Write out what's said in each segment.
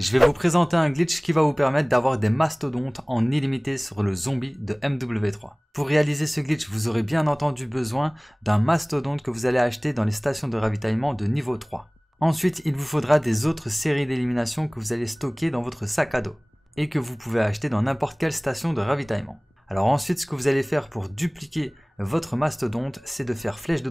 Je vais vous présenter un glitch qui va vous permettre d'avoir des mastodontes en illimité sur le zombie de MW3. Pour réaliser ce glitch, vous aurez bien entendu besoin d'un mastodonte que vous allez acheter dans les stations de ravitaillement de niveau 3. Ensuite, il vous faudra des autres séries d'élimination que vous allez stocker dans votre sac à dos et que vous pouvez acheter dans n'importe quelle station de ravitaillement. Alors ensuite, ce que vous allez faire pour dupliquer votre mastodonte, c'est de faire flèche de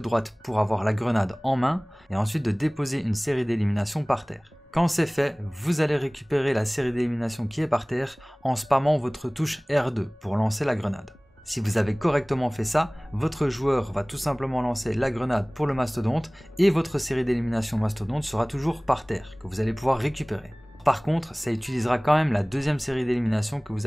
droite pour avoir la grenade en main et ensuite de déposer une série d'élimination par terre. Quand c'est fait, vous allez récupérer la série d'élimination qui est par terre en spammant votre touche R2 pour lancer la grenade. Si vous avez correctement fait ça, votre joueur va tout simplement lancer la grenade pour le mastodonte et votre série d'élimination mastodonte sera toujours par terre que vous allez pouvoir récupérer. Par contre, ça utilisera quand même la deuxième série d'élimination que vous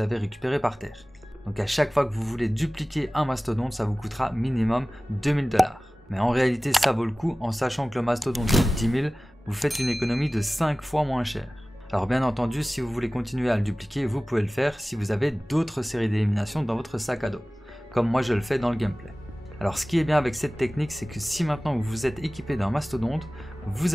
avez récupérée par terre. Donc à chaque fois que vous voulez dupliquer un mastodonte, ça vous coûtera minimum 2000 dollars. Mais en réalité, ça vaut le coup en sachant que le mastodonte coûte 10 000, vous faites une économie de 5 fois moins cher. Alors bien entendu, si vous voulez continuer à le dupliquer, vous pouvez le faire si vous avez d'autres séries d'élimination dans votre sac à dos, comme moi je le fais dans le gameplay. Alors ce qui est bien avec cette technique, c'est que si maintenant vous êtes équipé d'un mastodonte, vous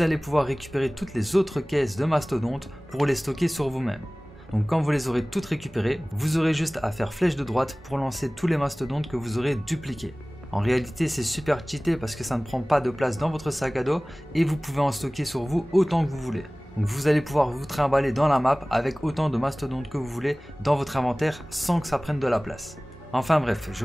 allez pouvoir récupérer toutes les autres caisses de mastodonte pour les stocker sur vous-même. Donc quand vous les aurez toutes récupérées, vous aurez juste à faire flèche de droite pour lancer tous les mastodontes que vous aurez dupliqués. En réalité, c'est super cheaté parce que ça ne prend pas de place dans votre sac à dos et vous pouvez en stocker sur vous autant que vous voulez. Donc vous allez pouvoir vous trimballer dans la map avec autant de mastodontes que vous voulez dans votre inventaire sans que ça prenne de la place. Enfin bref, je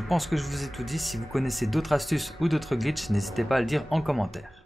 pense que je vous ai tout dit. Si vous connaissez d'autres astuces ou d'autres glitches, n'hésitez pas à le dire en commentaire.